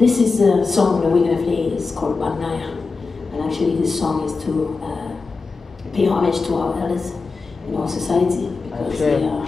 this is a song that we're going to play. It's called Bannaya. And actually, this song is to uh, pay homage to our elders in our society because they are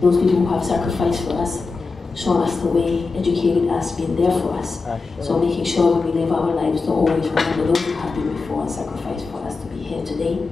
those people who have sacrificed for us, shown us the way, educated us, been there for us. So making sure we live our lives to always remember those who have been before and sacrificed for us to be here today.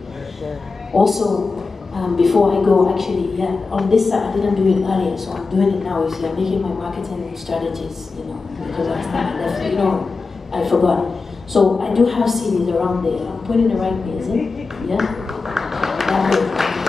Also, um, before I go, actually, yeah, on this side, I didn't do it earlier, so I'm doing it now. You see, I'm making my marketing strategies, you know, because last time I left, you know, I forgot. So I do have CDs around there. I'm putting the right music, yeah?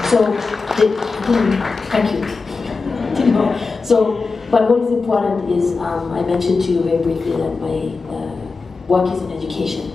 So, thank you. You know, so, but what is important is, um, I mentioned to you very briefly that my uh, work is in education.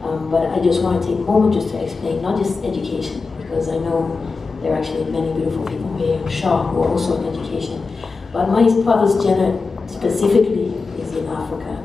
Um, but I just want to take a moment just to explain, not just education, because I know there are actually many beautiful people here, sure, who are also in education. But my father's general specifically is in Africa.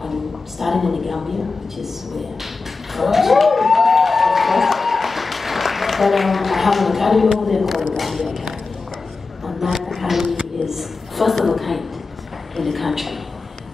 I'm starting in the Gambia, which is where But um, I have an academy over there called the Gambia Academy. And that academy is first of a kind in the country.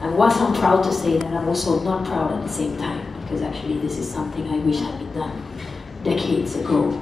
And whilst I'm proud to say that, I'm also not proud at the same time, because actually this is something I wish had been done decades ago.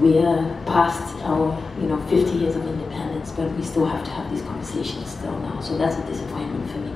We are past our, you know, 50 years of independence, but we still have to have these conversations still now. So that's a disappointment for me.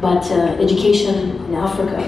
But uh, education in Africa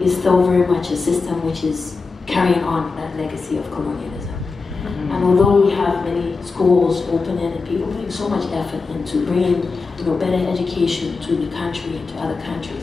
is still very much a system which is carrying on that legacy of colonialism. Mm-hmm. And although we have many schools opening and people putting so much effort into bringing you know, better education to the country and to other countries,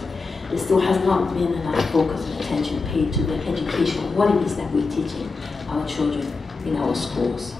there still has not been enough focus and attention paid to the education what it is that we're teaching our children in our schools.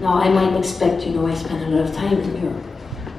Now, I might expect, you know, I spend a lot of time in Europe,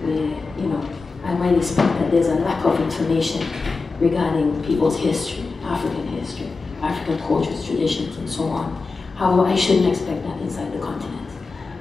where, you know, I might expect that there's a lack of information regarding people's history, African history, African cultures, traditions, and so on. However, I shouldn't expect that inside the continent.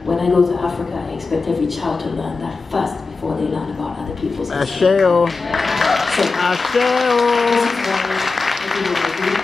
When I go to Africa, I expect every child to learn that first before they learn about other people's history. Asheo.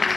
So,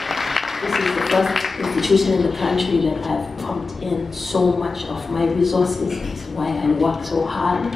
this is the first institution in the country that I've pumped in so much of my resources. It's why I work so hard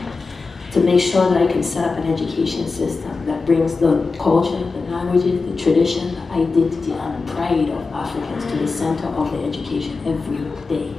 to make sure that I can set up an education system that brings the culture, the languages, the tradition, the identity, and pride of Africans to the center of the education every day.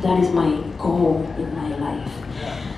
That is my goal in my life.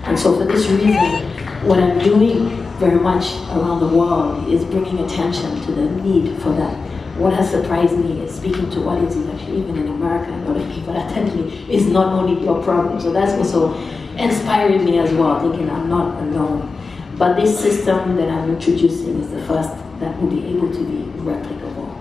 And so for this reason, what I'm doing very much around the world is bringing attention to the need for that. What has surprised me is speaking to audiences, actually even in America, a lot of people attend me, is not only your problem. So that's also inspiring me as well, thinking I'm not alone. But this system that I'm introducing is the first that will be able to be replicable,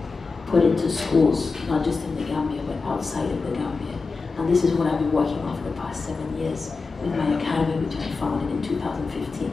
put into schools, not just in the Gambia, but outside of the Gambia. And this is what I've been working on for the past seven years with my academy, which I founded in 2015.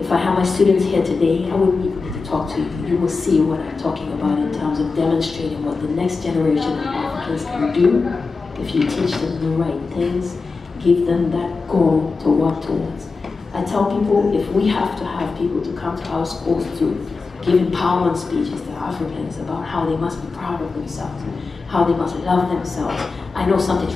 If I have my students here today, I wouldn't even need to talk to you. You will see what I'm talking about in terms of demonstrating what the next generation of Africans can do if you teach them the right things give them that goal to work towards. I tell people if we have to have people to come to our schools to give empowerment speeches to Africans about how they must be proud of themselves, how they must love themselves, I know something's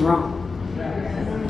wrong.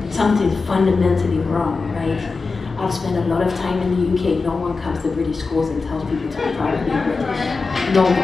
Something's fundamentally wrong, right? I've spent a lot of time in the UK. No one comes to British schools and tells people to be proud of being British. No one.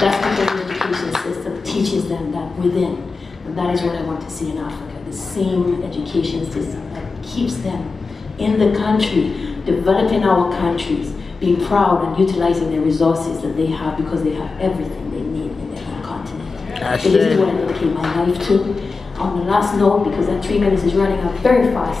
That's because the education system teaches them that within. And that is what I want to see in Africa the same education system that keeps them in the country, developing our countries, being proud and utilizing the resources that they have because they have everything they need in their own continent. So this is what I dedicate my life to. On the last note, because that three minutes is running out very fast,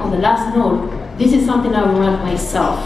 on the last note, this is something I've run myself.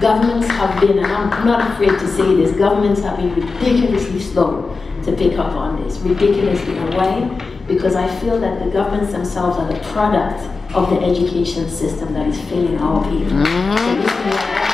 Governments have been, and I'm not afraid to say this, governments have been ridiculously slow to pick up on this, ridiculously in a way because I feel that the governments themselves are the product of the education system that is failing our people. Mm -hmm. so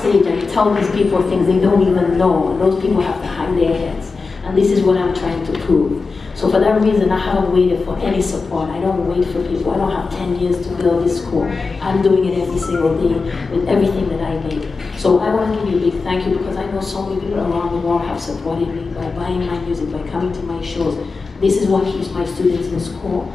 stage and tell these people things they don't even know, those people have to hang their heads. And this is what I'm trying to prove. So for that reason, I haven't waited for any support. I don't wait for people. I don't have 10 years to build this school. I'm doing it every single day with everything that I make. So I want to give you a big thank you because I know so many people around the world have supported me by buying my music, by coming to my shows, This is what keeps my students in school.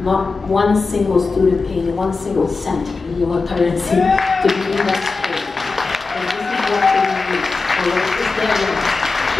Not one single student paying one single cent in your currency to be in that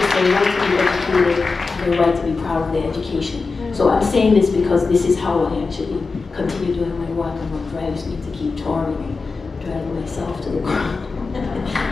It's their right to be educated, their right to be proud of their education. So I'm saying this because this is how I actually continue doing my work and what drives me to keep touring and driving myself to the ground.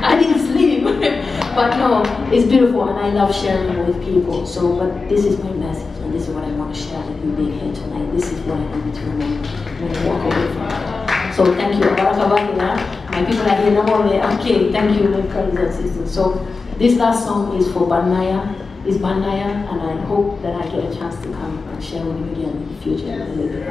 I didn't sleep, but no, it's beautiful and I love sharing with people. So, but this is my message and this is what I want to share with you being here tonight. This is what I need to remember when I walk away from it. So thank you. My people are here, Okay, thank you, my brothers and sisters. So this last song is for Bannaya, is Bannaya, and I hope that I get a chance to come and share with you again in the future. Thank you so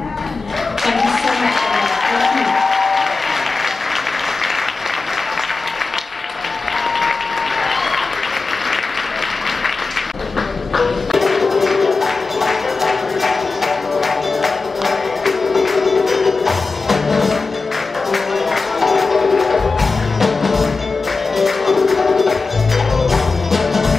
much. Thank you.